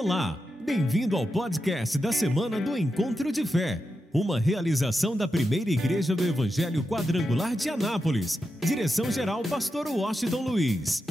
Olá, bem-vindo ao podcast da semana do Encontro de Fé, uma realização da primeira igreja do Evangelho Quadrangular de Anápolis. Direção-geral, Pastor Washington Luiz.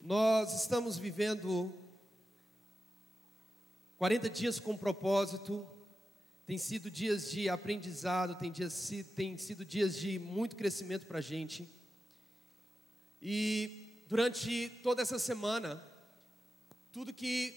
Nós estamos vivendo 40 dias com propósito, tem sido dias de aprendizado, tem, dias, tem sido dias de muito crescimento para a gente. E durante toda essa semana, tudo que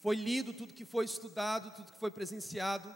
foi lido, tudo que foi estudado, tudo que foi presenciado,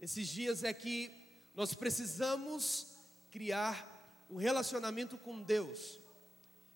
esses dias é que nós precisamos criar um relacionamento com Deus.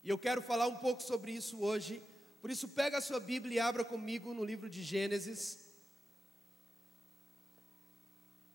E eu quero falar um pouco sobre isso hoje. Por isso, pega a sua Bíblia e abra comigo no livro de Gênesis.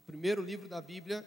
O primeiro livro da Bíblia,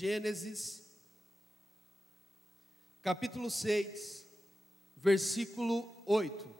Gênesis, capítulo 6, versículo 8.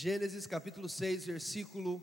Gênesis capítulo 6, versículo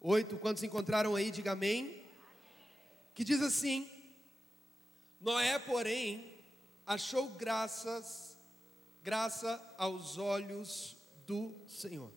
8. Quantos encontraram aí, diga amém. Que diz assim: Noé, porém, achou graças, graça aos olhos do Senhor.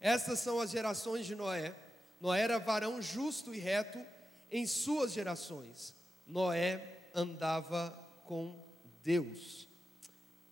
Essas são as gerações de Noé. Noé era varão justo e reto em suas gerações. Noé andava com Deus.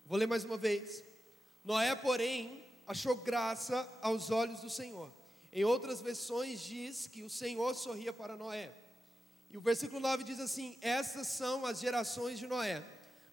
Vou ler mais uma vez. Noé, porém, achou graça aos olhos do Senhor. Em outras versões diz que o Senhor sorria para Noé. E o versículo 9 diz assim: Estas são as gerações de Noé.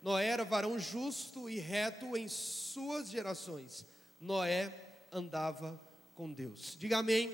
Noé era varão justo e reto em suas gerações. Noé andava com Deus. Diga amém.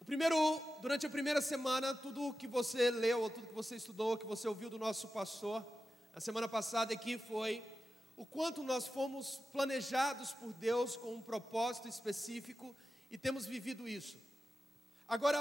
O primeiro, durante a primeira semana, tudo que você leu, ou tudo que você estudou, que você ouviu do nosso pastor, a semana passada aqui foi o quanto nós fomos planejados por Deus com um propósito específico e temos vivido isso. Agora,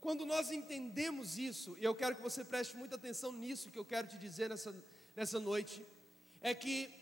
quando nós entendemos isso, e eu quero que você preste muita atenção nisso que eu quero te dizer nessa, nessa noite, é que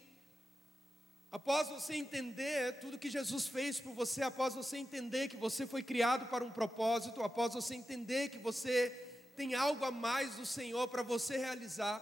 após você entender tudo que Jesus fez por você, após você entender que você foi criado para um propósito, após você entender que você tem algo a mais do Senhor para você realizar,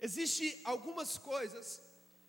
Existem algumas coisas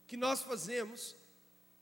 que nós fazemos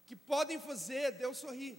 que podem fazer Deus sorrir.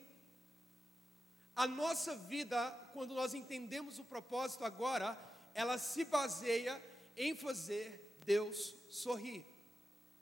A nossa vida, quando nós entendemos o propósito agora, ela se baseia em fazer Deus sorrir.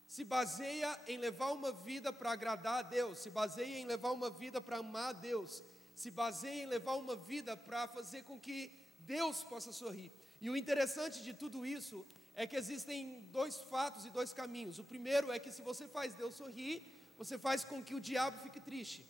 Se baseia em levar uma vida para agradar a Deus, se baseia em levar uma vida para amar a Deus, se baseia em levar uma vida para fazer com que Deus possa sorrir. E o interessante de tudo isso é que existem dois fatos e dois caminhos. O primeiro é que se você faz Deus sorrir, você faz com que o diabo fique triste.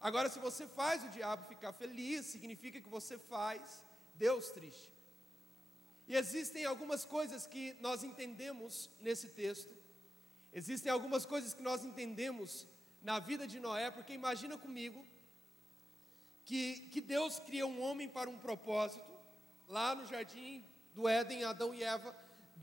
Agora, se você faz o diabo ficar feliz, significa que você faz Deus triste. E existem algumas coisas que nós entendemos nesse texto. Existem algumas coisas que nós entendemos na vida de Noé, porque imagina comigo que, que Deus cria um homem para um propósito, lá no jardim do Éden, Adão e Eva,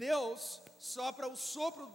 Deus sopra o sopro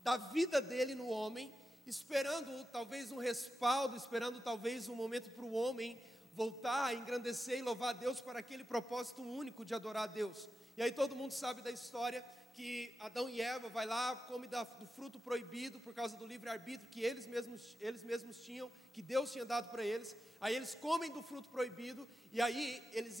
da vida dele no homem, esperando talvez um respaldo, esperando talvez um momento para o homem voltar a engrandecer e louvar a Deus para aquele propósito único de adorar a Deus. E aí todo mundo sabe da história que Adão e Eva vai lá, come do fruto proibido por causa do livre-arbítrio que eles mesmos, eles mesmos tinham, que Deus tinha dado para eles. Aí eles comem do fruto proibido e aí eles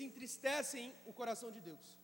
entristecem o coração de Deus.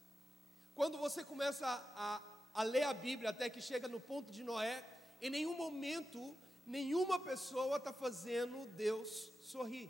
Quando você começa a, a, ler a Bíblia até que chega no ponto de Noé, em nenhum momento, nenhuma pessoa está fazendo Deus sorrir.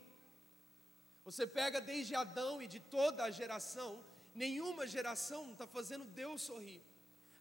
Você pega desde Adão e de toda a geração, nenhuma geração está fazendo Deus sorrir.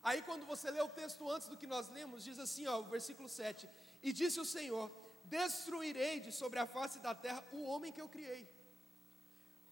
Aí quando você lê o texto antes do que nós lemos, diz assim, ó, o versículo 7: E disse o Senhor: Destruirei de sobre a face da terra o homem que eu criei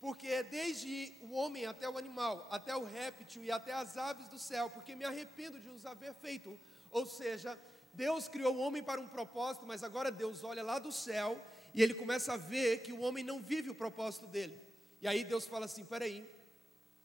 porque desde o homem até o animal, até o réptil e até as aves do céu, porque me arrependo de os haver feito. Ou seja, Deus criou o homem para um propósito, mas agora Deus olha lá do céu e ele começa a ver que o homem não vive o propósito dele. E aí Deus fala assim: peraí,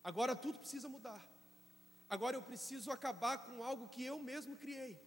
agora tudo precisa mudar. Agora eu preciso acabar com algo que eu mesmo criei.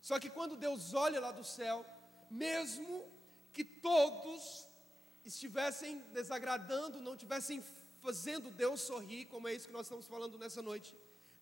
Só que quando Deus olha lá do céu, mesmo que todos estivessem desagradando, não estivessem fazendo Deus sorrir, como é isso que nós estamos falando nessa noite.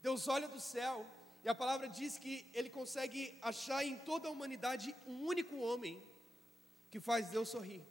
Deus olha do céu e a palavra diz que ele consegue achar em toda a humanidade um único homem que faz Deus sorrir.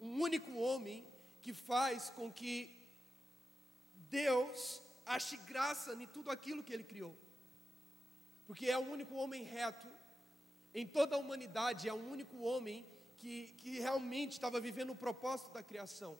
Um único homem que faz com que Deus ache graça em tudo aquilo que ele criou. Porque é o único homem reto em toda a humanidade, é o único homem que, que realmente estava vivendo o propósito da criação.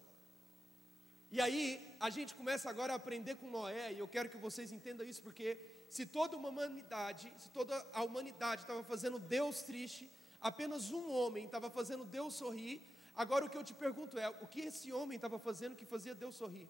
E aí, a gente começa agora a aprender com Noé, e eu quero que vocês entendam isso, porque se toda uma humanidade, se toda a humanidade estava fazendo Deus triste, apenas um homem estava fazendo Deus sorrir, agora o que eu te pergunto é: o que esse homem estava fazendo que fazia Deus sorrir?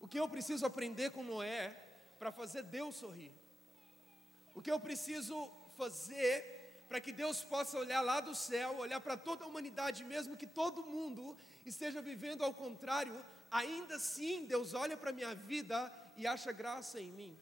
O que eu preciso aprender com Noé para fazer Deus sorrir? O que eu preciso fazer para que Deus possa olhar lá do céu, olhar para toda a humanidade, mesmo que todo mundo esteja vivendo ao contrário, ainda assim Deus olha para a minha vida e acha graça em mim.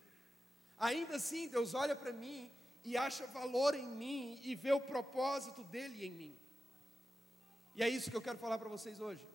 Ainda assim Deus olha para mim e acha valor em mim e vê o propósito dele em mim. E é isso que eu quero falar para vocês hoje.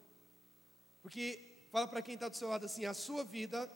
Porque fala para quem está do seu lado assim: a sua vida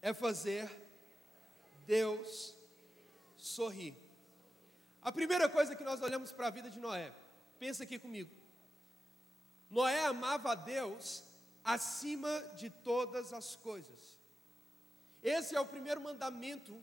é fazer Deus sorrir. A primeira coisa que nós olhamos para a vida de Noé, pensa aqui comigo. Noé amava a Deus acima de todas as coisas. Esse é o primeiro mandamento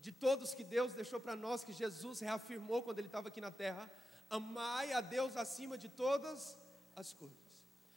de todos que Deus deixou para nós, que Jesus reafirmou quando ele estava aqui na terra: amai a Deus acima de todas as coisas.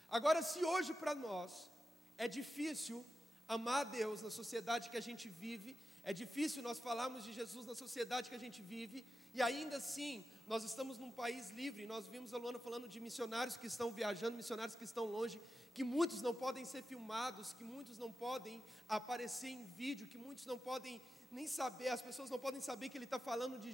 Agora, se hoje para nós é difícil amar a Deus na sociedade que a gente vive, é difícil nós falarmos de Jesus na sociedade que a gente vive, e ainda assim, nós estamos num país livre. Nós vimos a Luana falando de missionários que estão viajando, missionários que estão longe, que muitos não podem ser filmados, que muitos não podem aparecer em vídeo, que muitos não podem nem saber, as pessoas não podem saber que ele está falando de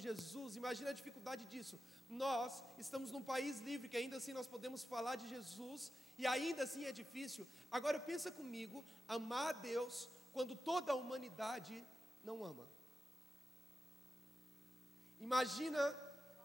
Jesus. Imagina a dificuldade disso. Nós estamos num país livre, que ainda assim nós podemos falar de Jesus, e ainda assim é difícil. Agora pensa comigo, amar a Deus quando toda a humanidade não ama. Imagina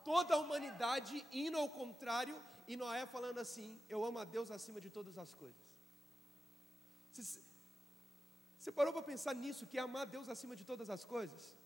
toda a humanidade indo ao contrário e Noé falando assim: Eu amo a Deus acima de todas as coisas. Você, parou para pensar nisso, que é amar Deus acima de todas as coisas?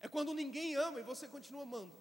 É quando ninguém ama e você continua amando.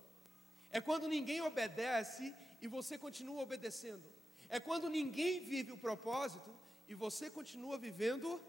É quando ninguém obedece e você continua obedecendo. É quando ninguém vive o propósito e você continua vivendo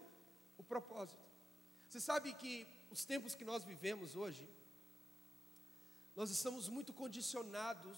propósito. Você sabe que os tempos que nós vivemos hoje, nós estamos muito condicionados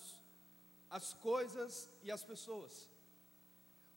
às coisas e às pessoas.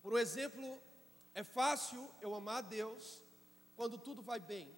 Por um exemplo, é fácil eu amar a Deus quando tudo vai bem.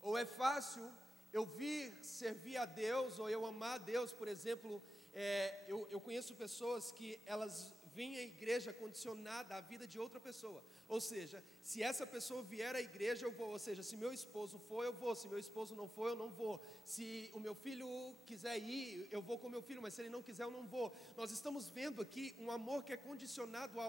Ou é fácil eu vir servir a Deus, ou eu amar a Deus, por exemplo, é, eu, eu conheço pessoas que elas vem à igreja condicionada à vida de outra pessoa. Ou seja, se essa pessoa vier à igreja, eu vou. Ou seja, se meu esposo for, eu vou. Se meu esposo não for, eu não vou. Se o meu filho quiser ir, eu vou com meu filho, mas se ele não quiser, eu não vou. Nós estamos vendo aqui um amor que é condicionado a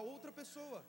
outra pessoa.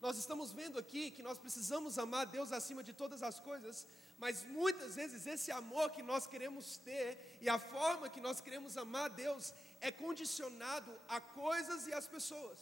Nós estamos vendo aqui que nós precisamos amar Deus acima de todas as coisas, mas muitas vezes esse amor que nós queremos ter e a forma que nós queremos amar Deus é condicionado a coisas e às pessoas.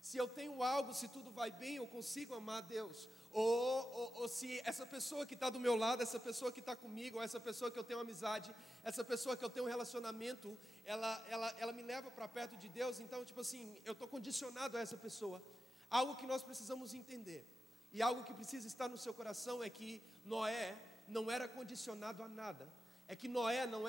Se eu tenho algo, se tudo vai bem, eu consigo amar a Deus. Ou, ou, ou se essa pessoa que está do meu lado, essa pessoa que está comigo, ou essa pessoa que eu tenho amizade, essa pessoa que eu tenho um relacionamento, ela, ela, ela me leva para perto de Deus, então, tipo assim, eu estou condicionado a essa pessoa. Algo que nós precisamos entender, e algo que precisa estar no seu coração é que Noé não era condicionado a nada é que Noé não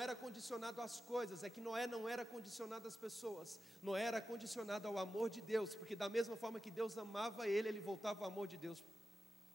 era condicionado às coisas, é que Noé não era condicionado às pessoas, Noé era condicionado ao amor de Deus, porque da mesma forma que Deus amava ele, ele voltava ao amor de Deus.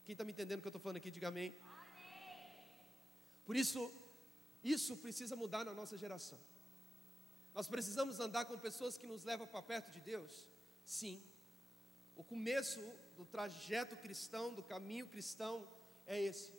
Quem está me entendendo o que eu estou falando aqui, diga amém. Por isso, isso precisa mudar na nossa geração. Nós precisamos andar com pessoas que nos levam para perto de Deus? Sim. O começo do trajeto cristão, do caminho cristão, é esse.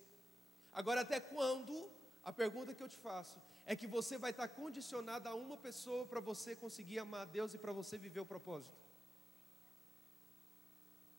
Agora, até quando? A pergunta que eu te faço é que você vai estar condicionado a uma pessoa para você conseguir amar a Deus e para você viver o propósito.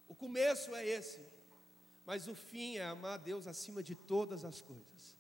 O começo é esse, mas o fim é amar a Deus acima de todas as coisas,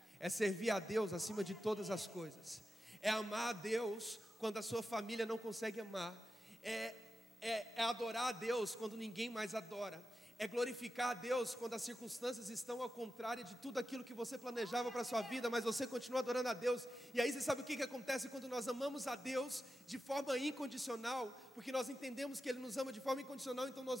é servir a Deus acima de todas as coisas, é amar a Deus quando a sua família não consegue amar, é, é, é adorar a Deus quando ninguém mais adora, é glorificar a Deus quando as circunstâncias estão ao contrário de tudo aquilo que você planejava para a sua vida, mas você continua adorando a Deus. E aí você sabe o que, que acontece quando nós amamos a Deus de forma incondicional, porque nós entendemos que Ele nos ama de forma incondicional, então nós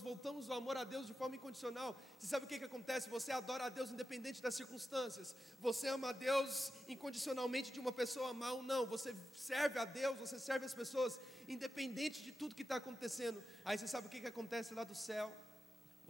voltamos o amor a Deus de forma incondicional. Você sabe o que, que acontece? Você adora a Deus independente das circunstâncias. Você ama a Deus incondicionalmente de uma pessoa amar ou não. Você serve a Deus, você serve as pessoas, independente de tudo que está acontecendo. Aí você sabe o que, que acontece lá do céu?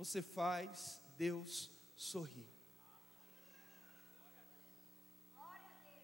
Você faz Deus sorrir.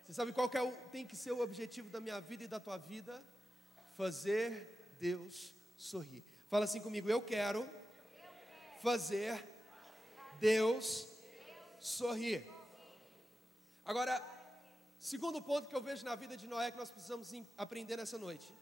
Você sabe qual é o, tem que ser o objetivo da minha vida e da tua vida? Fazer Deus sorrir. Fala assim comigo, eu quero fazer Deus sorrir. Agora, segundo ponto que eu vejo na vida de Noé que nós precisamos aprender nessa noite.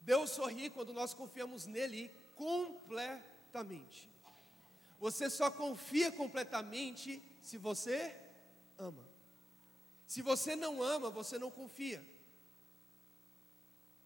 Deus sorri quando nós confiamos nele completamente completamente. Você só confia completamente se você ama. Se você não ama, você não confia.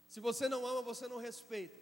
Se você não ama, você não respeita.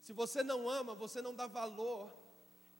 Se você não ama, você não dá valor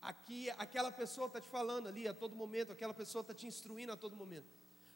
aqui, aquela pessoa está te falando ali a todo momento, aquela pessoa está te instruindo a todo momento.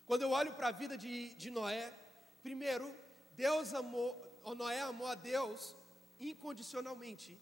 Quando eu olho para a vida de, de Noé, primeiro, Deus amou, Noé amou a Deus incondicionalmente.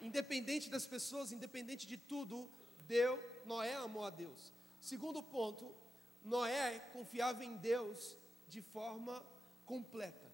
Independente das pessoas, independente de tudo, Deus, Noé amou a Deus. Segundo ponto, Noé confiava em Deus de forma completa.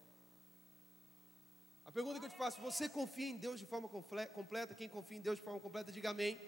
A pergunta que eu te faço, você confia em Deus de forma completa? Quem confia em Deus de forma completa, diga amém.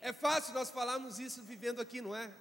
É fácil nós falarmos isso vivendo aqui, não é?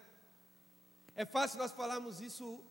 É fácil nós falarmos isso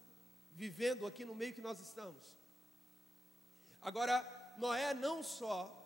vivendo aqui no meio que nós estamos. Agora, Noé não só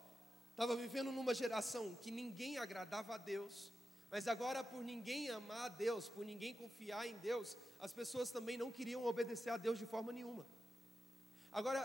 estava vivendo numa geração que ninguém agradava a Deus, mas agora, por ninguém amar a Deus, por ninguém confiar em Deus, as pessoas também não queriam obedecer a Deus de forma nenhuma. Agora,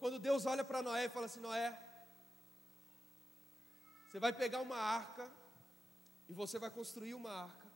quando Deus olha para Noé e fala assim: Noé, você vai pegar uma arca e você vai construir uma arca,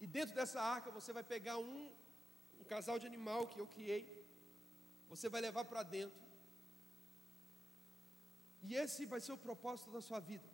e dentro dessa arca você vai pegar um, um casal de animal que eu criei, você vai levar para dentro, e esse vai ser o propósito da sua vida.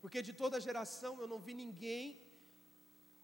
Porque de toda geração eu não vi ninguém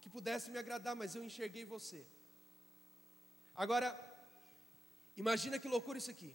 que pudesse me agradar, mas eu enxerguei você. Agora, imagina que loucura isso aqui.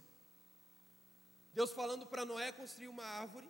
Deus falando para Noé construir uma árvore,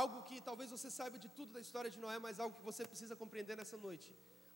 algo que talvez você saiba de tudo da história de Noé, mas algo que você precisa compreender nessa noite.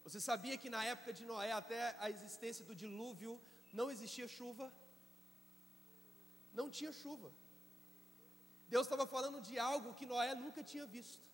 Você sabia que na época de Noé, até a existência do dilúvio, não existia chuva? Não tinha chuva. Deus estava falando de algo que Noé nunca tinha visto.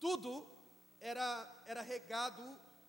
Tudo era, era regado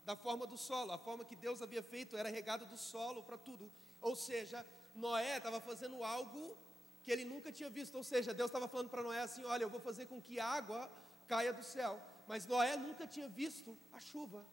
da forma do solo, a forma que Deus havia feito era regado do solo para tudo. Ou seja, Noé estava fazendo algo que ele nunca tinha visto. Ou seja, Deus estava falando para Noé assim: Olha, eu vou fazer com que água caia do céu. Mas Noé nunca tinha visto a chuva.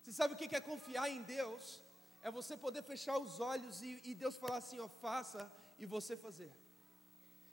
Você sabe o que é confiar em Deus? É você poder fechar os olhos e, e Deus falar assim: Ó, faça e você fazer.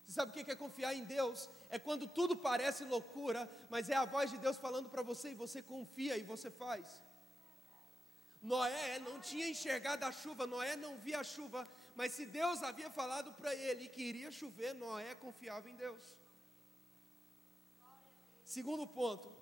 Você sabe o que é confiar em Deus? É quando tudo parece loucura, mas é a voz de Deus falando para você e você confia e você faz. Noé não tinha enxergado a chuva, Noé não via a chuva, mas se Deus havia falado para ele que iria chover, Noé confiava em Deus. Segundo ponto,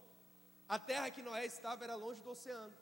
a terra que Noé estava era longe do oceano.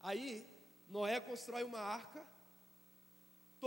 Aí, Noé constrói uma arca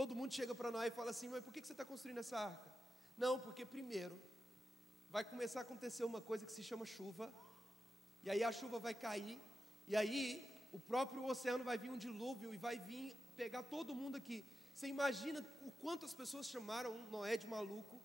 Todo mundo chega para Noé e fala assim: Mas por que você está construindo essa arca? Não, porque primeiro vai começar a acontecer uma coisa que se chama chuva, e aí a chuva vai cair, e aí o próprio oceano vai vir um dilúvio e vai vir pegar todo mundo aqui. Você imagina o quanto as pessoas chamaram Noé de maluco?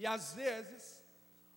E às vezes,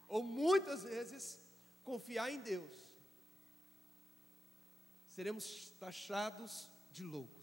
ou muitas vezes, confiar em Deus, seremos taxados de loucos.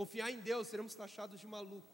Confiar em Deus, seremos taxados de maluco.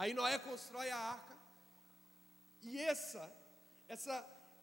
Aí Noé constrói a arca. E essa, essa,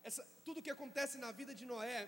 essa, tudo que acontece na vida de Noé,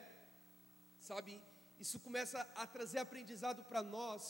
sabe, isso começa a trazer aprendizado para nós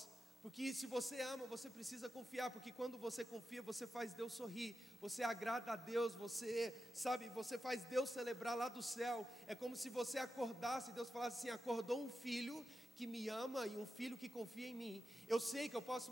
porque se você ama, você precisa confiar, porque quando você confia, você faz Deus sorrir, você agrada a Deus, você, sabe, você faz Deus celebrar lá do céu. É como se você acordasse, Deus falasse assim: acordou um filho que me ama e um filho que confia em mim. Eu sei que eu posso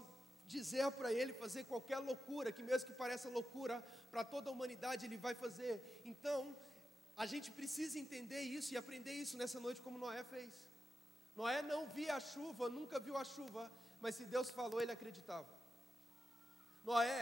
dizer para ele fazer qualquer loucura, que mesmo que pareça loucura para toda a humanidade, ele vai fazer. Então, a gente precisa entender isso e aprender isso nessa noite, como Noé fez. Noé não via a chuva, nunca viu a chuva, mas se Deus falou, ele acreditava. Noé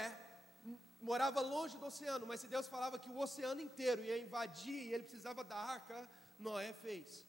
morava longe do oceano, mas se Deus falava que o oceano inteiro ia invadir e ele precisava da arca, Noé fez.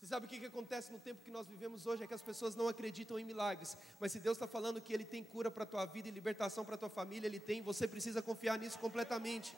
Você sabe o que, que acontece no tempo que nós vivemos hoje? É que as pessoas não acreditam em milagres. Mas se Deus está falando que Ele tem cura para a tua vida e libertação para a tua família, Ele tem, você precisa confiar nisso completamente.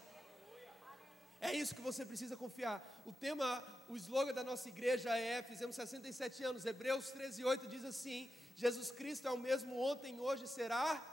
É isso que você precisa confiar. O tema, o slogan da nossa igreja é: fizemos 67 anos, Hebreus 13, 8 diz assim: Jesus Cristo é o mesmo ontem, hoje será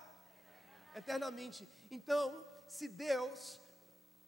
eternamente. Então, se Deus,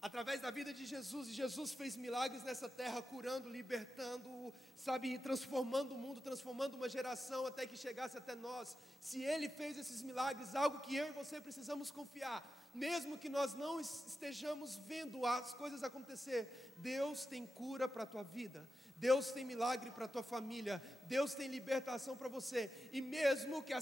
através da vida de Jesus, e Jesus fez milagres nessa terra, curando, libertando, sabe, transformando o mundo, transformando uma geração até que chegasse até nós. Se Ele fez esses milagres, algo que eu e você precisamos confiar, mesmo que nós não estejamos vendo as coisas acontecer, Deus tem cura para a tua vida. Deus tem milagre para a tua família, Deus tem libertação para você, e mesmo que a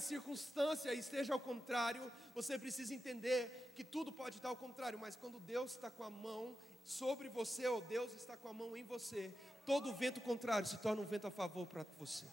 circunstância esteja ao contrário, você precisa entender que tudo pode estar ao contrário, mas quando Deus está com a mão sobre você, ou Deus está com a mão em você, todo vento contrário se torna um vento a favor para você.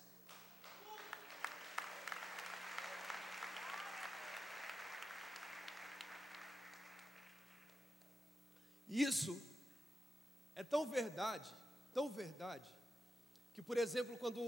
Isso é tão verdade, tão verdade, que, por exemplo, quando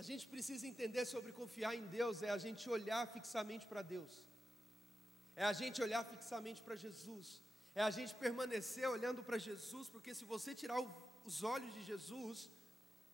a gente precisa entender sobre confiar em Deus, é a gente olhar fixamente para Deus, é a gente olhar fixamente para Jesus, é a gente permanecer olhando para Jesus, porque se você tirar o, os olhos de Jesus,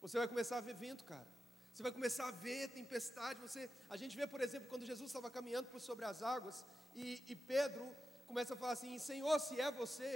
você vai começar a ver vento, cara. Você vai começar a ver tempestade. Você, a gente vê, por exemplo, quando Jesus estava caminhando por sobre as águas e, e Pedro começa a falar assim: Senhor, se é você,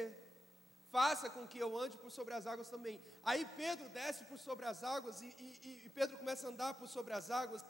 faça com que eu ande por sobre as águas também. Aí Pedro desce por sobre as águas e, e, e Pedro começa a andar por sobre as águas.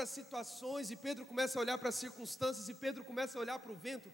Para situações, e Pedro começa a olhar para as circunstâncias, e Pedro começa a olhar para o vento.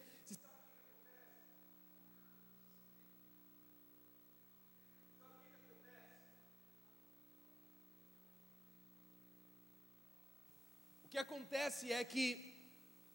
O que acontece é que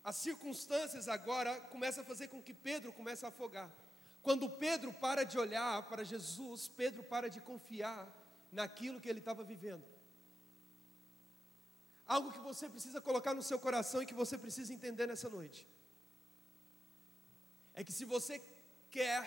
as circunstâncias agora começam a fazer com que Pedro comece a afogar. Quando Pedro para de olhar para Jesus, Pedro para de confiar naquilo que ele estava vivendo. Algo que você precisa colocar no seu coração e que você precisa entender nessa noite. É que se você quer,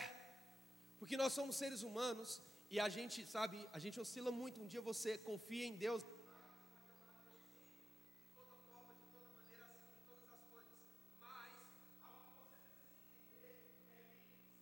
porque nós somos seres humanos e a gente, sabe, a gente oscila muito. Um dia você confia em Deus.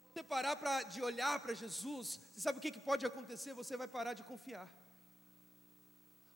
Você parar pra, de olhar para Jesus, você sabe o que, que pode acontecer? Você vai parar de confiar.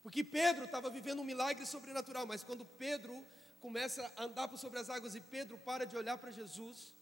Porque Pedro estava vivendo um milagre sobrenatural, mas quando Pedro começa a andar por sobre as águas e Pedro para de olhar para Jesus,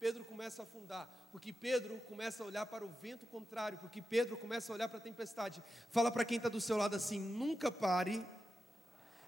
Pedro começa a afundar, porque Pedro começa a olhar para o vento contrário, porque Pedro começa a olhar para a tempestade. Fala para quem está do seu lado assim: nunca pare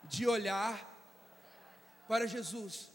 de olhar para Jesus.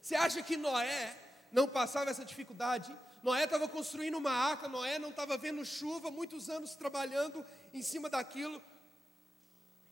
Você acha que Noé não passava essa dificuldade? Noé estava construindo uma arca, Noé não estava vendo chuva, muitos anos trabalhando em cima daquilo.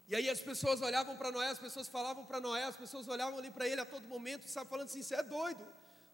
E aí as pessoas olhavam para Noé, as pessoas falavam para Noé, as pessoas olhavam ali para ele a todo momento, sabe, falando assim: você é doido,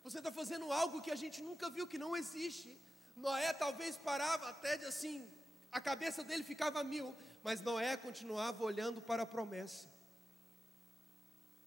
você está fazendo algo que a gente nunca viu, que não existe. Noé talvez parava até de assim, a cabeça dele ficava mil, mas Noé continuava olhando para a promessa.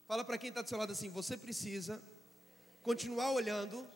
Fala para quem está do seu lado assim: você precisa continuar olhando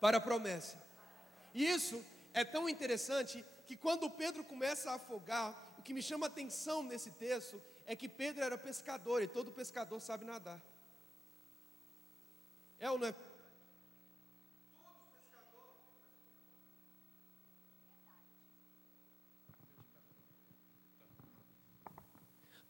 para a promessa. E isso é tão interessante que quando Pedro começa a afogar, o que me chama atenção nesse texto é que Pedro era pescador e todo pescador sabe nadar. É ou não é?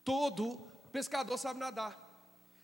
Todo pescador sabe nadar.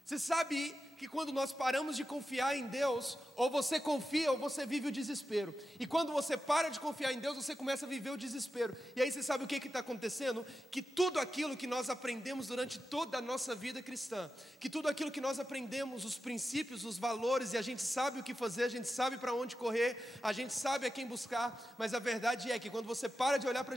Você sabe que quando nós paramos de confiar em Deus, ou você confia ou você vive o desespero. E quando você para de confiar em Deus, você começa a viver o desespero. E aí você sabe o que está acontecendo? Que tudo aquilo que nós aprendemos durante toda a nossa vida cristã, que tudo aquilo que nós aprendemos, os princípios, os valores, e a gente sabe o que fazer, a gente sabe para onde correr, a gente sabe a quem buscar, mas a verdade é que quando você para de olhar para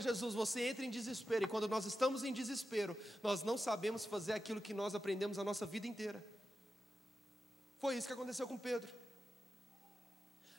Jesus, você entra em desespero. E quando nós estamos em desespero, nós não sabemos fazer aquilo que nós aprendemos a nossa vida inteira. Foi isso que aconteceu com Pedro.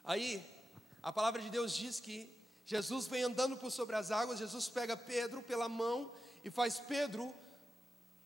Aí, a palavra de Deus diz que Jesus vem andando por sobre as águas, Jesus pega Pedro pela mão e faz Pedro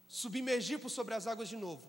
submergir por sobre as águas de novo.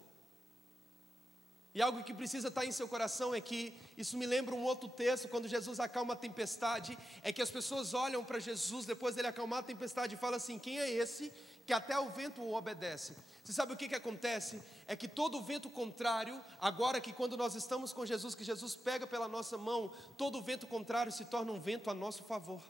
E algo que precisa estar em seu coração é que isso me lembra um outro texto, quando Jesus acalma a tempestade, é que as pessoas olham para Jesus depois dele acalmar a tempestade e falam assim: quem é esse que até o vento o obedece? Você sabe o que, que acontece? É que todo vento contrário, agora que quando nós estamos com Jesus, que Jesus pega pela nossa mão, todo vento contrário se torna um vento a nosso favor.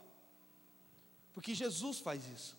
Porque Jesus faz isso.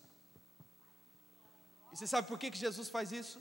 E você sabe por que, que Jesus faz isso?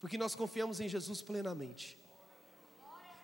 Porque nós confiamos em Jesus plenamente.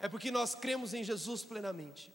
É porque nós cremos em Jesus plenamente.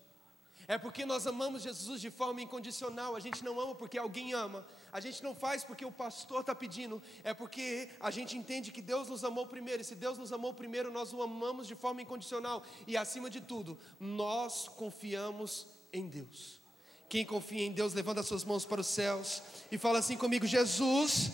É porque nós amamos Jesus de forma incondicional. A gente não ama porque alguém ama. A gente não faz porque o pastor está pedindo. É porque a gente entende que Deus nos amou primeiro. E se Deus nos amou primeiro, nós o amamos de forma incondicional. E acima de tudo, nós confiamos em Deus. Quem confia em Deus, levanta suas mãos para os céus e fala assim comigo: Jesus,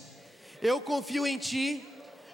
eu confio em Ti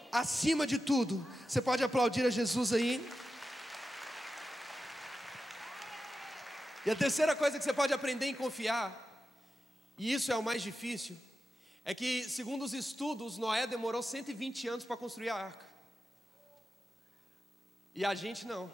acima de tudo. Você pode aplaudir a Jesus aí? E a terceira coisa que você pode aprender em confiar, e isso é o mais difícil, é que, segundo os estudos, Noé demorou 120 anos para construir a arca. E a gente não.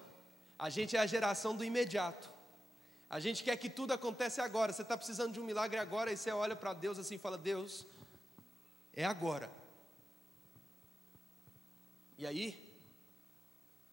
A gente é a geração do imediato. A gente quer que tudo acontece agora. Você está precisando de um milagre agora, e você olha para Deus assim e fala: Deus, é agora. E aí,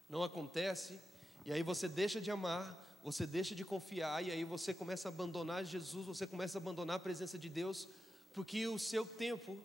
não acontece, e aí você deixa de amar, você deixa de confiar e aí você começa a abandonar Jesus, você começa a abandonar a presença de Deus, porque o seu tempo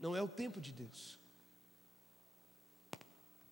não é o tempo de Deus.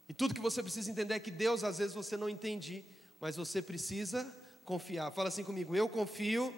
E tudo que você precisa entender é que Deus, às vezes você não entende, mas você precisa confiar. Fala assim comigo: eu confio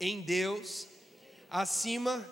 em Deus acima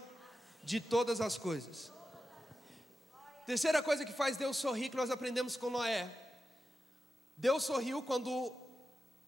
de todas as coisas. Terceira coisa que faz Deus sorrir que nós aprendemos com Noé. Deus sorriu quando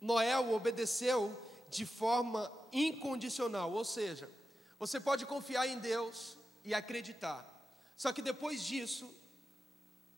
Noé obedeceu de forma incondicional, ou seja, você pode confiar em Deus e acreditar. Só que depois disso,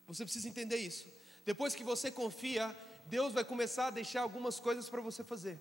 você precisa entender isso. Depois que você confia, Deus vai começar a deixar algumas coisas para você fazer.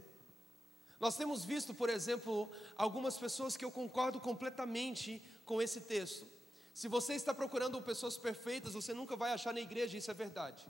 Nós temos visto, por exemplo, algumas pessoas que eu concordo completamente com esse texto. Se você está procurando pessoas perfeitas, você nunca vai achar na igreja, isso é verdade.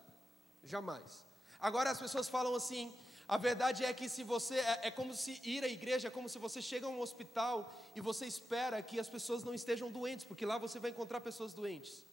Jamais. Agora as pessoas falam assim: a verdade é que se você é, é, como se ir à igreja é como se você chega a um hospital e você espera que as pessoas não estejam doentes, porque lá você vai encontrar pessoas doentes.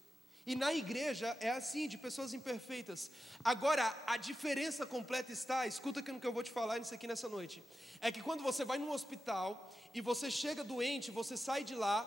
E na igreja é assim, de pessoas imperfeitas. Agora, a diferença completa está, escuta que eu vou te falar nisso aqui nessa noite. É que quando você vai num hospital e você chega doente, você sai de lá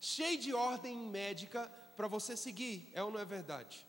cheio de ordem médica para você seguir. É ou não é verdade?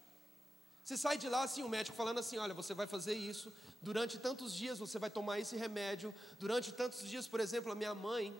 Você sai de lá assim, o médico falando assim: olha, você vai fazer isso, durante tantos dias você vai tomar esse remédio, durante tantos dias, por exemplo, a minha mãe,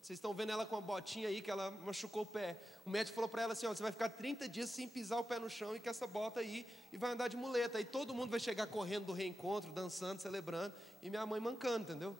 vocês estão vendo ela com a botinha aí que ela machucou o pé. O médico falou para ela assim: ó, você vai ficar 30 dias sem pisar o pé no chão e com essa bota aí e vai andar de muleta. E todo mundo vai chegar correndo do reencontro, dançando, celebrando, e minha mãe mancando, entendeu?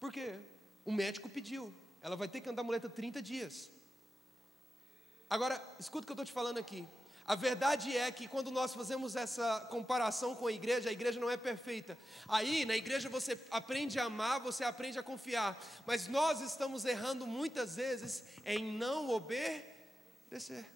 Por quê? O médico pediu. Ela vai ter que andar muleta 30 dias. Agora, escuta o que eu estou te falando aqui. A verdade é que quando nós fazemos essa comparação com a igreja, a igreja não é perfeita. Aí, na igreja, você aprende a amar, você aprende a confiar. Mas nós estamos errando muitas vezes em não obedecer.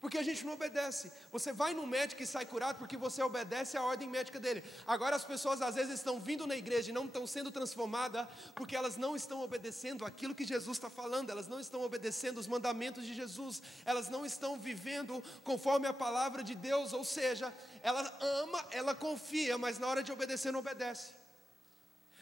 Porque a gente não obedece. Você vai no médico e sai curado porque você obedece à ordem médica dele. Agora as pessoas às vezes estão vindo na igreja e não estão sendo transformadas porque elas não estão obedecendo aquilo que Jesus está falando, elas não estão obedecendo os mandamentos de Jesus, elas não estão vivendo conforme a palavra de Deus, ou seja, ela ama, ela confia, mas na hora de obedecer não obedece.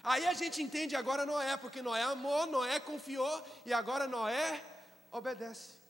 Aí a gente entende agora Noé, porque Noé amou, Noé confiou e agora Noé obedece.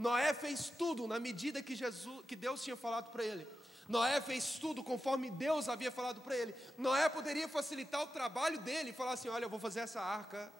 Noé fez tudo na medida que, Jesus, que Deus tinha falado para ele. Noé fez tudo conforme Deus havia falado para ele. Noé poderia facilitar o trabalho dele e falar assim: Olha, eu vou fazer essa arca.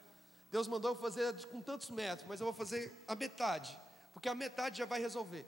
Deus mandou fazer com tantos metros, mas eu vou fazer a metade, porque a metade já vai resolver.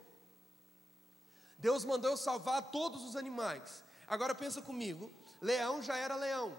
Deus mandou eu salvar todos os animais. Agora pensa comigo: leão já era leão,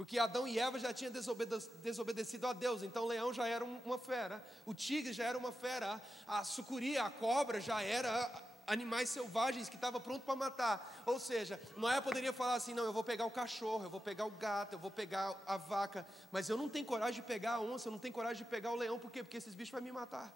porque Adão e Eva já tinham desobedecido a Deus, então o leão já era uma fera, o tigre já era uma fera, a sucuri, a cobra já era animais selvagens que estava pronto para matar. Ou seja, Noé poderia falar assim: não, eu vou pegar o cachorro, eu vou pegar o gato, eu vou pegar a vaca, mas eu não tenho coragem de pegar a onça, eu não tenho coragem de pegar o leão, por quê? Porque esses bichos vão me matar.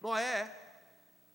Noé,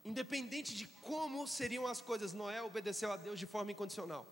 independente de como seriam as coisas, Noé obedeceu a Deus de forma incondicional.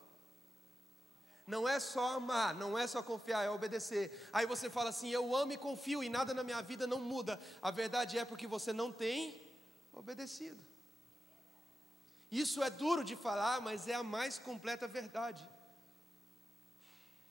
Não é só amar, não é só confiar, é obedecer. Aí você fala assim: eu amo e confio e nada na minha vida não muda. A verdade é porque você não tem obedecido. Isso é duro de falar, mas é a mais completa verdade.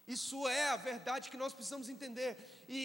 Isso é a verdade que nós precisamos entender. E,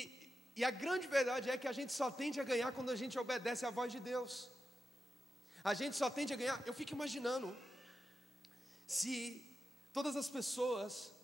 e a grande verdade é que a gente só tende a ganhar quando a gente obedece à voz de Deus. A gente só tende a ganhar. Eu fico imaginando se todas as pessoas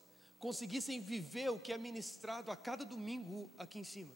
conseguissem viver o que é ministrado a cada domingo aqui em cima.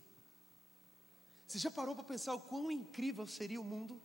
Você já parou para pensar o quão incrível seria o mundo?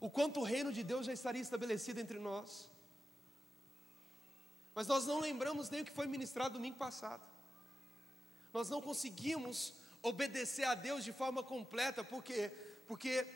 O quanto o reino de Deus já estaria estabelecido entre nós? Mas nós não lembramos nem o que foi ministrado domingo passado. Nós não conseguimos obedecer a Deus de forma completa, por quê? Porque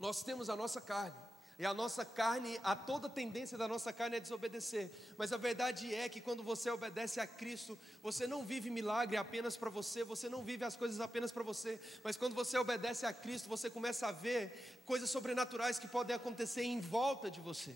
nós temos a nossa carne. E a nossa carne, a toda tendência da nossa carne é desobedecer. Mas a verdade é que quando você obedece a Cristo, você não vive milagre apenas para você, você não vive as coisas apenas para você. Mas quando você obedece a Cristo, você começa a ver coisas sobrenaturais que podem acontecer em volta de você.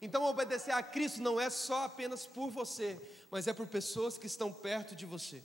Então, obedecer a Cristo não é só apenas por você, mas é por pessoas que estão perto de você.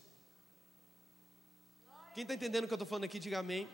Quem está entendendo o que eu estou falando aqui, diga amém.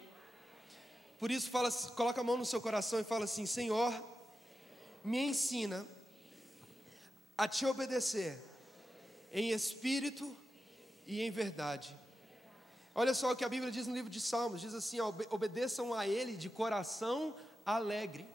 Por isso, fala, coloca a mão no seu coração e fala assim: Senhor, me ensina a te obedecer em espírito e em verdade. Olha só o que a Bíblia diz no livro de Salmos: diz assim, obedeçam a Ele de coração alegre.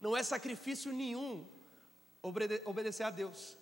Não é sacrifício nenhum obedecer a Deus.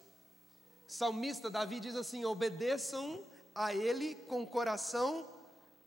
Salmista Davi diz assim: obedeçam a Ele com coração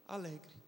alegre.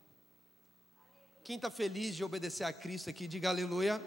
Quem está feliz de obedecer a Cristo aqui, diga aleluia.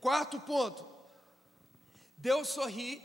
Quarto ponto. Deus sorri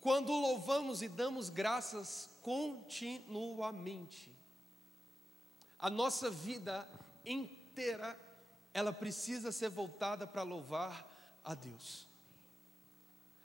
quando louvamos e damos graças continuamente. A nossa vida inteira, ela precisa ser voltada para louvar a Deus.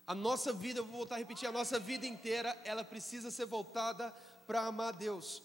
A nossa vida, vou voltar a repetir, a nossa vida inteira, ela precisa ser voltada para amar a Deus.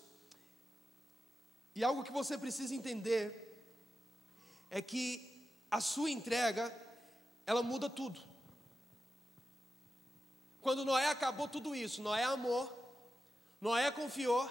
E algo que você precisa entender é que a sua entrega, ela muda tudo. Quando Noé acabou tudo isso, Noé amou, Noé confiou,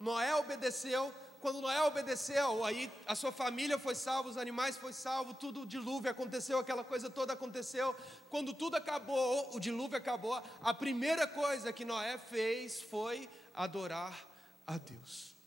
Noé obedeceu. Quando Noé obedeceu, aí a sua família foi salva, os animais foi salvo, tudo o dilúvio aconteceu, aquela coisa toda aconteceu. Quando tudo acabou, o dilúvio acabou, a primeira coisa que Noé fez foi adorar a Deus.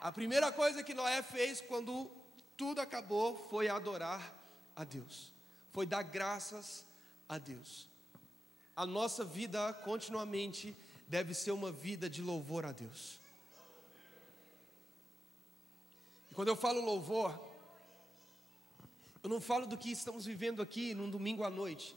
A primeira coisa que Noé fez quando tudo acabou foi adorar a Deus, foi dar graças a Deus. A nossa vida continuamente deve ser uma vida de louvor a Deus. E quando eu falo louvor, eu não falo do que estamos vivendo aqui num domingo à noite.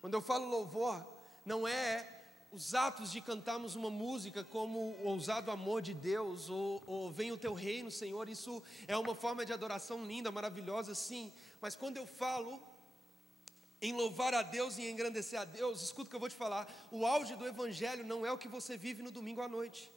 Quando eu falo louvor, não é os atos de cantarmos uma música como o ousado amor de Deus, ou, ou Vem o Teu Reino, Senhor, isso é uma forma de adoração linda, maravilhosa, sim, mas quando eu falo em louvar a Deus e engrandecer a Deus, escuta o que eu vou te falar, o auge do Evangelho não é o que você vive no domingo à noite.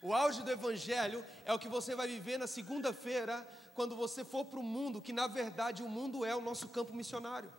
O auge do Evangelho é o que você vai viver na segunda-feira, quando você for para o mundo, que na verdade o mundo é o nosso campo missionário.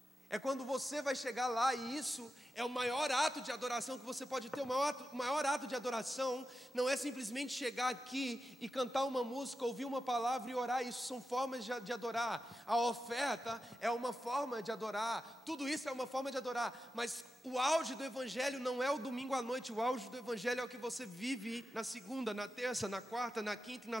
É quando você vai chegar lá e isso é o maior ato de adoração que você pode ter. O maior, ato, o maior ato de adoração não é simplesmente chegar aqui e cantar uma música, ouvir uma palavra e orar. Isso são formas de, de adorar. A oferta é uma forma de adorar. Tudo isso é uma forma de adorar. Mas o auge do Evangelho não é o domingo à noite, o auge do Evangelho é o que você vive na segunda, na terça, na quarta, na quinta e na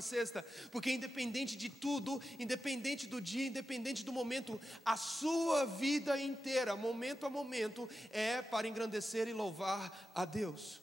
sexta, porque independente de tudo, independente do dia, independente do momento, a sua vida inteira, momento a momento, é para engrandecer e louvar a Deus.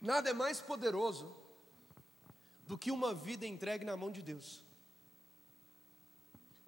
Nada é mais poderoso do que uma vida entregue na mão de Deus.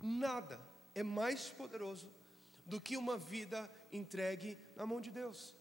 Nada é mais poderoso do que uma vida entregue na mão de Deus.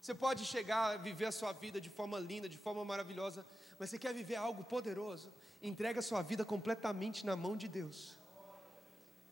Você pode chegar a viver a sua vida de forma linda, de forma maravilhosa, mas você quer viver algo poderoso? Entrega sua vida completamente na mão de Deus.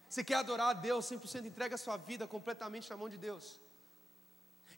Você quer adorar a Deus 100%? Entrega sua vida completamente na mão de Deus.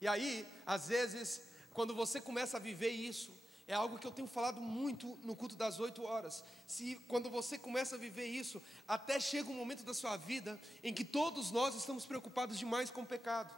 E aí, às vezes, quando você começa a viver isso, é algo que eu tenho falado muito no culto das oito horas. Se quando você começa a viver isso, até chega um momento da sua vida em que todos nós estamos preocupados demais com o pecado.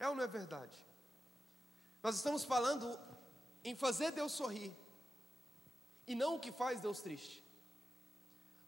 É ou não é verdade? Nós estamos falando em fazer Deus sorrir e não o que faz Deus triste.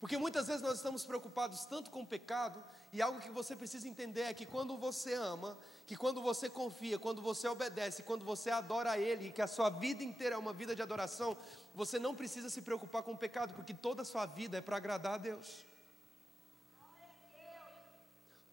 Porque muitas vezes nós estamos preocupados tanto com o pecado, e algo que você precisa entender é que quando você ama, que quando você confia, quando você obedece, quando você adora a Ele, que a sua vida inteira é uma vida de adoração, você não precisa se preocupar com o pecado, porque toda a sua vida é para agradar a Deus.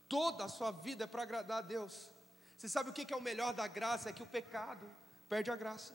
Toda a sua vida é para agradar a Deus. Você sabe o que é o melhor da graça? É que o pecado perde a graça.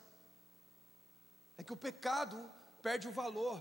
É que o pecado perde o valor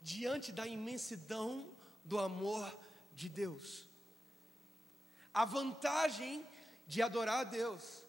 diante da imensidão do amor de Deus. A vantagem de adorar a Deus,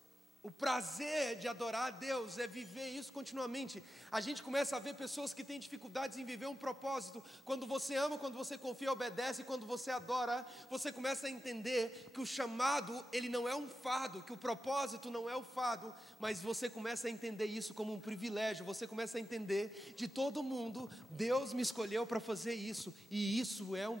o prazer de adorar a Deus é viver isso continuamente. A gente começa a ver pessoas que têm dificuldades em viver um propósito. Quando você ama, quando você confia, obedece, quando você adora, você começa a entender que o chamado, ele não é um fardo, que o propósito não é o fardo, mas você começa a entender isso como um privilégio. Você começa a entender de todo mundo, Deus me escolheu para fazer isso, e isso é um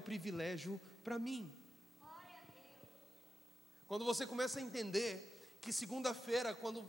privilégio para mim. Quando você começa a entender que segunda-feira, quando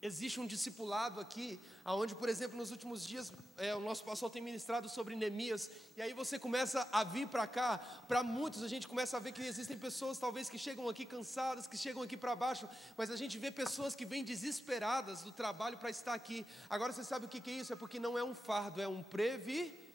existe um discipulado aqui, aonde, por exemplo, nos últimos dias é, o nosso pastor tem ministrado sobre Neemias, e aí você começa a vir para cá, para muitos a gente começa a ver que existem pessoas talvez que chegam aqui cansadas, que chegam aqui para baixo, mas a gente vê pessoas que vêm desesperadas do trabalho para estar aqui. Agora você sabe o que é isso? É porque não é um fardo, é um privilégio,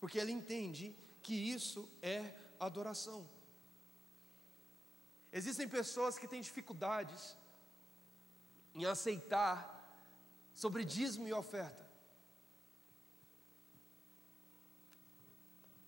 porque ele entende que isso é adoração. Existem pessoas que têm dificuldades em aceitar sobre dízimo e oferta.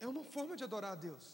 É uma forma de adorar a Deus.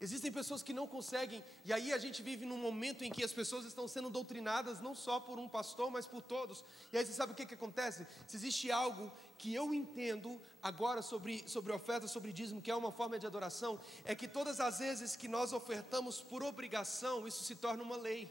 Existem pessoas que não conseguem, e aí a gente vive num momento em que as pessoas estão sendo doutrinadas não só por um pastor, mas por todos. E aí você sabe o que, que acontece? Se existe algo que eu entendo agora sobre, sobre oferta, sobre dízimo, que é uma forma de adoração, é que todas as vezes que nós ofertamos por obrigação, isso se torna uma lei.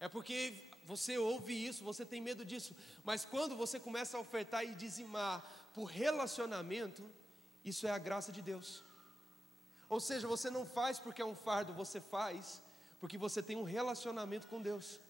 É porque você ouve isso, você tem medo disso, mas quando você começa a ofertar e dizimar por relacionamento, isso é a graça de Deus. Ou seja, você não faz porque é um fardo, você faz porque você tem um relacionamento com Deus.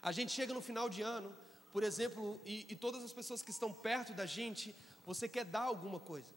A gente chega no final de ano, por exemplo, e, e todas as pessoas que estão perto da gente, você quer dar alguma coisa.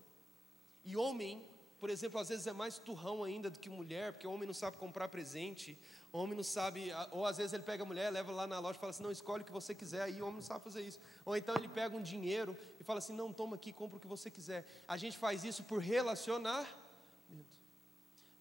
E homem, por exemplo, às vezes é mais turrão ainda do que mulher, porque o homem não sabe comprar presente, o homem não sabe, ou às vezes ele pega a mulher, leva lá na loja e fala assim: não, escolhe o que você quiser, aí o homem não sabe fazer isso. Ou então ele pega um dinheiro e fala assim: não, toma aqui, compra o que você quiser. A gente faz isso por relacionar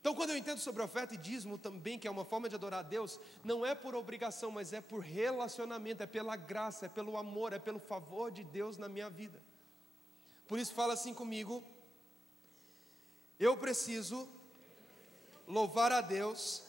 então, quando eu entendo sobre oferta e dízimo também, que é uma forma de adorar a Deus, não é por obrigação, mas é por relacionamento, é pela graça, é pelo amor, é pelo favor de Deus na minha vida. Por isso, fala assim comigo: eu preciso louvar a Deus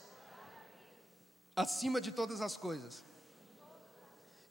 acima de todas as coisas.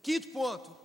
Quinto ponto: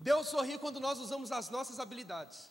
Deus sorri quando nós usamos as nossas habilidades.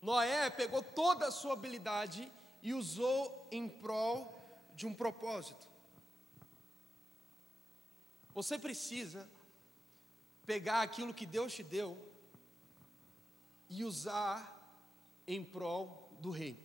Noé pegou toda a sua habilidade e usou em prol de um propósito. Você precisa pegar aquilo que Deus te deu e usar em prol do reino.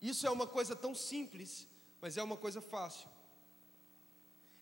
Isso é uma coisa tão simples, mas é uma coisa fácil.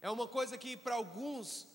É uma coisa que para alguns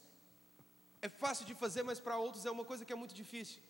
é fácil de fazer, mas para outros é uma coisa que é muito difícil.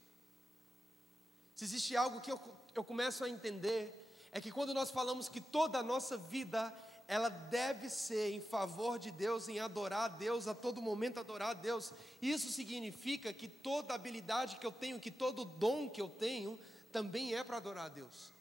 Se existe algo que eu, eu começo a entender, é que quando nós falamos que toda a nossa vida ela deve ser em favor de Deus, em adorar a Deus, a todo momento adorar a Deus. Isso significa que toda habilidade que eu tenho, que todo dom que eu tenho, também é para adorar a Deus.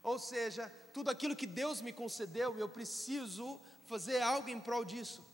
Ou seja, tudo aquilo que Deus me concedeu, eu preciso fazer algo em prol disso.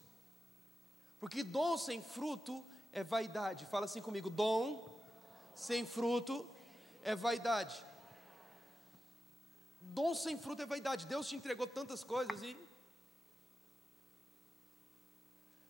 Porque dom sem fruto é vaidade. Fala assim comigo: dom sem fruto é vaidade. Dom sem fruto é vaidade. Deus te entregou tantas coisas e.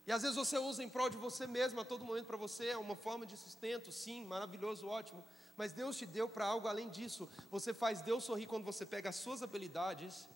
E às vezes você usa em prol de você mesmo a todo momento para você, é uma forma de sustento, sim, maravilhoso, ótimo. Mas Deus te deu para algo além disso. Você faz Deus sorrir quando você pega as suas habilidades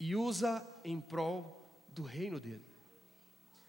e usa em prol do reino dele.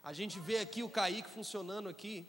A gente vê aqui o Kaique funcionando aqui,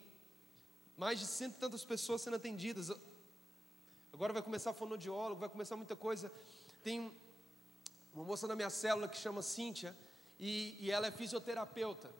mais de cento e tantas pessoas sendo atendidas. Agora vai começar fonoaudiólogo, vai começar muita coisa. Tem uma moça na minha célula que chama Cíntia, e, e ela é fisioterapeuta.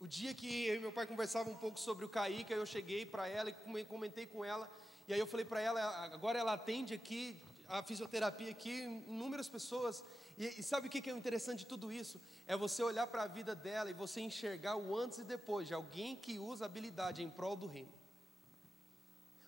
O dia que eu e meu pai conversavam um pouco sobre o Kaique, eu cheguei para ela e comentei com ela, e aí eu falei para ela, agora ela atende aqui, a fisioterapia aqui, inúmeras pessoas, e, e sabe o que é interessante de tudo isso? É você olhar para a vida dela e você enxergar o antes e depois de alguém que usa habilidade em prol do reino.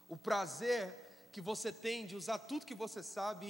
O prazer que você tem de usar tudo que você sabe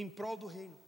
em prol do reino.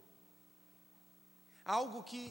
Algo que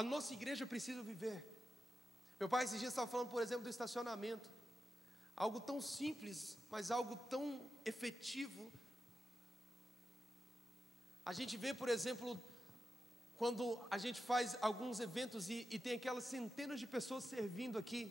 a nossa igreja precisa viver. Meu pai esses dias estava falando, por exemplo, do estacionamento. Algo tão simples, mas algo tão efetivo. A gente vê, por exemplo, quando a gente faz alguns eventos e, e tem aquelas centenas de pessoas servindo aqui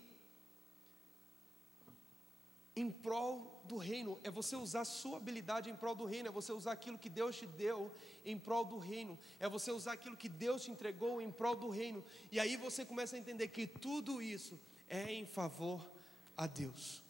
em prol do reino, é você usar sua habilidade em prol do reino, é você usar aquilo que Deus te deu em prol do reino, é você usar aquilo que Deus te entregou em prol do reino, e aí você começa a entender que tudo isso é em favor a Deus.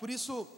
Por isso,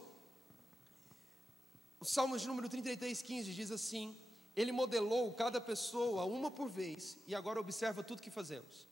o Salmos de número 33, 15 diz assim: Ele modelou cada pessoa uma por vez, e agora observa tudo que fazemos.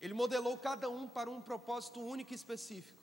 Ele modelou cada um para um propósito único e específico.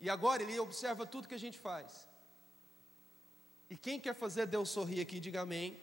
E agora ele observa tudo que a gente faz. E quem quer fazer Deus sorrir aqui, diga amém.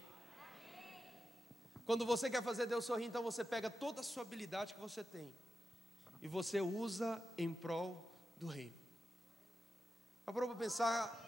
Quando você quer fazer Deus sorrir, então você pega toda a sua habilidade que você tem e você usa em prol do reino. Parou para pensar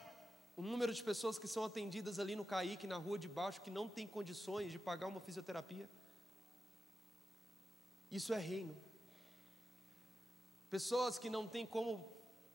o número de pessoas que são atendidas ali no Caique, na rua de baixo, que não tem condições de pagar uma fisioterapia? Isso é reino. Pessoas que não têm como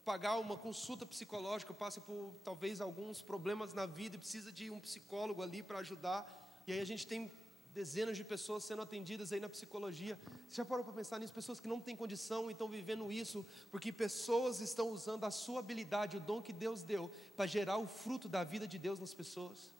pagar uma consulta psicológica, passam por talvez alguns problemas na vida e precisa de um psicólogo ali para ajudar. E aí a gente tem dezenas de pessoas sendo atendidas aí na psicologia. Você já parou para pensar nisso? Pessoas que não têm condição e estão vivendo isso, porque pessoas estão usando a sua habilidade, o dom que Deus deu, para gerar o fruto da vida de Deus nas pessoas.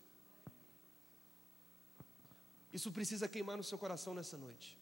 Isso precisa queimar no seu coração nessa noite.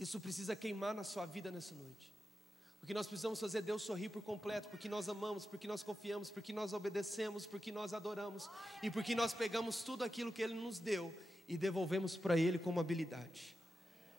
Isso precisa queimar na sua vida nessa noite. Porque nós precisamos fazer Deus sorrir por completo, porque nós amamos, porque nós confiamos, porque nós obedecemos, porque nós adoramos e porque nós pegamos tudo aquilo que Ele nos deu e devolvemos para Ele como habilidade,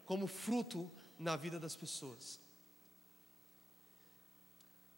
como fruto na vida das pessoas.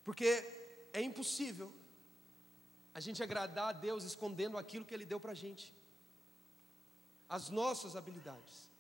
Porque é impossível a gente agradar a Deus escondendo aquilo que Ele deu para a gente, as nossas habilidades.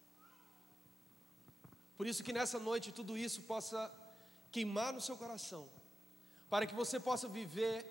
Por isso que nessa noite tudo isso possa queimar no seu coração, para que você possa viver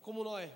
como Noé.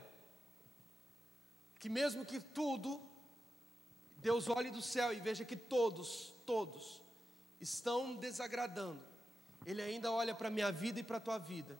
Que mesmo que tudo, Deus olhe do céu e veja que todos, todos estão desagradando. Ele ainda olha para a minha vida e para a tua vida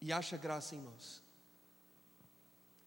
e acha graça em nós.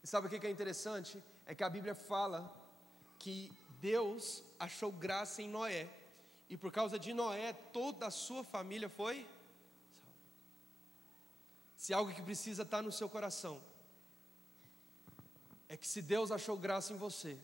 E sabe o que é interessante? É que a Bíblia fala que Deus achou graça em Noé E por causa de Noé, toda a sua família foi. Se algo que precisa estar no seu coração é que se Deus achou graça em você,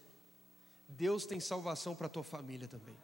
Deus tem salvação para a tua família também.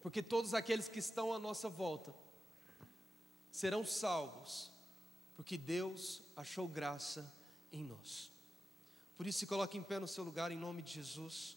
Porque todos aqueles que estão à nossa volta serão salvos, porque Deus achou graça em nós. Por isso, se coloque em pé no seu lugar, em nome de Jesus.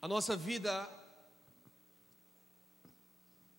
A nossa vida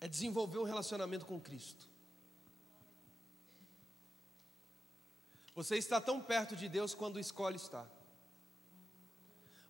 é desenvolver um relacionamento com Cristo. Você está tão perto de Deus quando escolhe estar.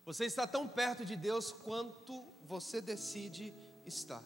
Você está tão perto de Deus quanto você decide estar.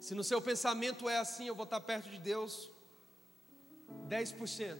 Se no seu pensamento é assim, eu vou estar perto de Deus 10%.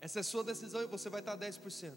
Essa é a sua decisão e você vai estar 10%.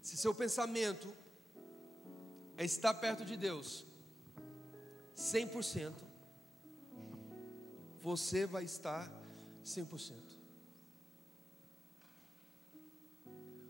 Se seu pensamento é estar perto de Deus, 100%, você vai estar 100%.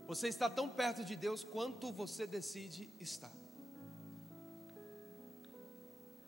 Você está tão perto de Deus quanto você decide estar.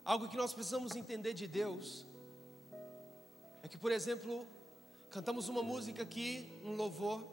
Algo que nós precisamos entender de Deus é que, por exemplo, cantamos uma música aqui, um louvor,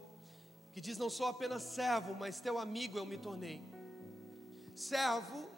que diz: Não sou apenas servo, mas teu amigo eu me tornei. Servo,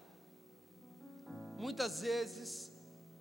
muitas vezes,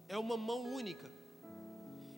é uma mão única,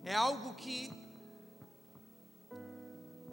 é algo que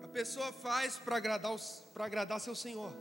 a pessoa faz para agradar, para agradar seu Senhor.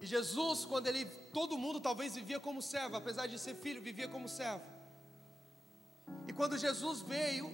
E Jesus, quando ele, todo mundo talvez vivia como servo, apesar de ser filho, vivia como servo. E quando Jesus veio,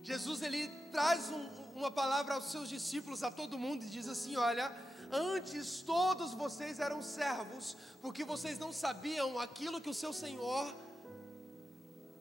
Jesus ele traz um, uma palavra aos seus discípulos, a todo mundo, e diz assim: Olha, antes todos vocês eram servos, porque vocês não sabiam aquilo que o seu Senhor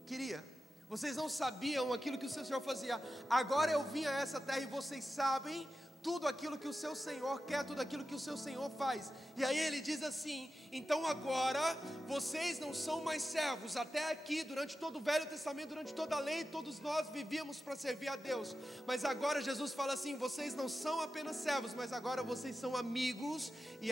queria. Vocês não sabiam aquilo que o seu Senhor fazia. Agora eu vim a essa terra e vocês sabem tudo aquilo que o seu Senhor quer, tudo aquilo que o seu Senhor faz. E aí ele diz assim: então agora vocês não são mais servos. Até aqui, durante todo o Velho Testamento, durante toda a lei, todos nós vivíamos para servir a Deus. Mas agora Jesus fala assim: vocês não são apenas servos, mas agora vocês são amigos e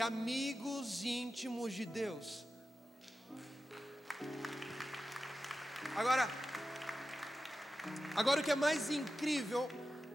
amigos íntimos de Deus. Agora, agora o que é mais incrível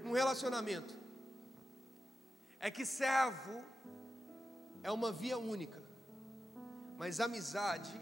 no relacionamento é que servo é uma via única, mas amizade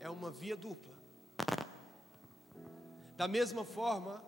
é uma via dupla. Da mesma forma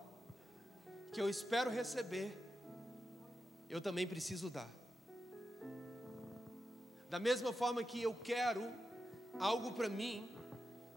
que eu espero receber, eu também preciso dar. Da mesma forma que eu quero algo para mim,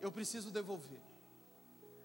eu preciso devolver.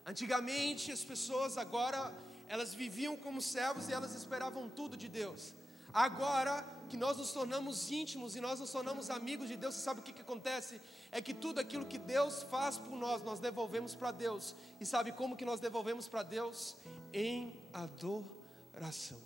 Antigamente as pessoas agora elas viviam como servos e elas esperavam tudo de Deus. Agora que nós nos tornamos íntimos e nós nos tornamos amigos de Deus, você sabe o que, que acontece? É que tudo aquilo que Deus faz por nós, nós devolvemos para Deus. E sabe como que nós devolvemos para Deus? Em adoração.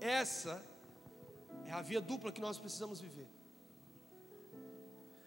Essa é a via dupla que nós precisamos viver.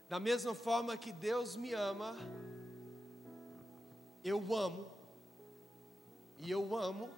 Da mesma forma que Deus me ama, eu amo, e eu amo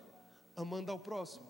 amando ao próximo.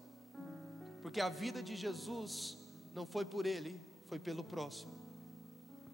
Porque a vida de Jesus não foi por ele, foi pelo próximo.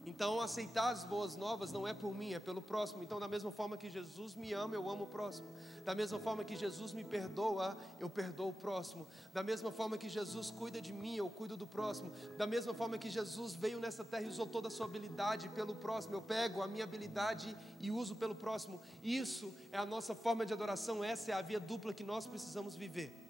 Então, aceitar as boas novas não é por mim, é pelo próximo. Então, da mesma forma que Jesus me ama, eu amo o próximo. Da mesma forma que Jesus me perdoa, eu perdoo o próximo. Da mesma forma que Jesus cuida de mim, eu cuido do próximo. Da mesma forma que Jesus veio nessa terra e usou toda a sua habilidade pelo próximo, eu pego a minha habilidade e uso pelo próximo. Isso é a nossa forma de adoração, essa é a via dupla que nós precisamos viver.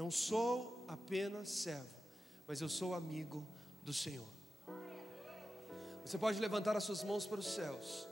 Não sou apenas servo, mas eu sou amigo do Senhor. Você pode levantar as suas mãos para os céus.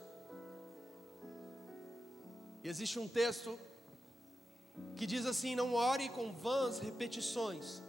E existe um texto que diz assim: Não ore com vãs repetições.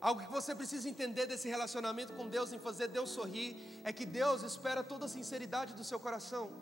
Algo que você precisa entender desse relacionamento com Deus, em fazer Deus sorrir, é que Deus espera toda a sinceridade do seu coração.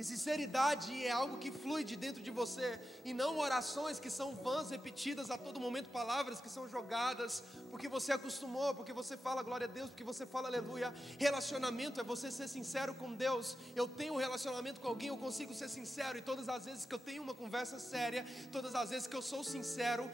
E sinceridade é algo que flui de dentro de você, e não orações que são vãs, repetidas a todo momento, palavras que são jogadas, porque você acostumou, porque você fala glória a Deus, porque você fala aleluia. Relacionamento é você ser sincero com Deus. Eu tenho um relacionamento com alguém, eu consigo ser sincero, e todas as vezes que eu tenho uma conversa séria, todas as vezes que eu sou sincero,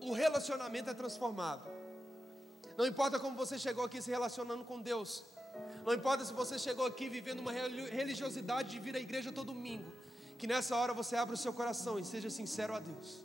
o relacionamento é transformado. Não importa como você chegou aqui se relacionando com Deus. Não importa se você chegou aqui vivendo uma religiosidade de vir à igreja todo domingo. Que nessa hora você abra o seu coração e seja sincero a Deus.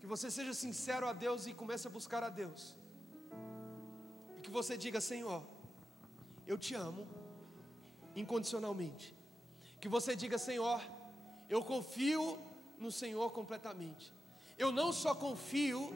Que você seja sincero a Deus e comece a buscar a Deus. E que você diga: Senhor, eu te amo incondicionalmente. Que você diga: Senhor, eu confio no Senhor completamente. Eu não só confio,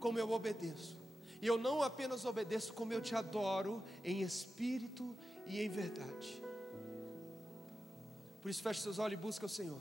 como eu obedeço. E eu não apenas obedeço, como eu te adoro em espírito e em verdade. Por isso, feche seus olhos e busca o Senhor.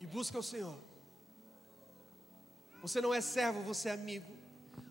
E busca o Senhor. Você não é servo, você é amigo.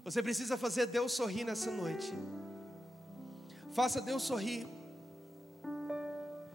Você precisa fazer Deus sorrir nessa noite. Faça Deus sorrir.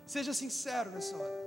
Seja sincero nessa hora.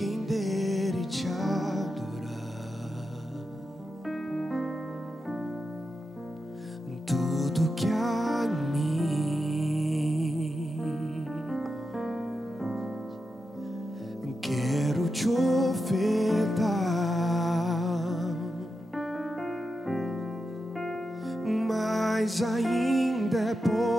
King there.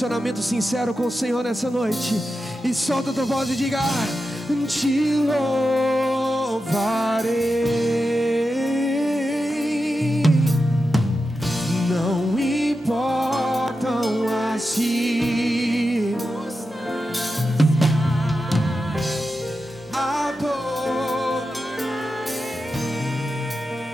Relacionamento sincero com o Senhor nessa noite. E solta a tua voz e diga: Te louvarei.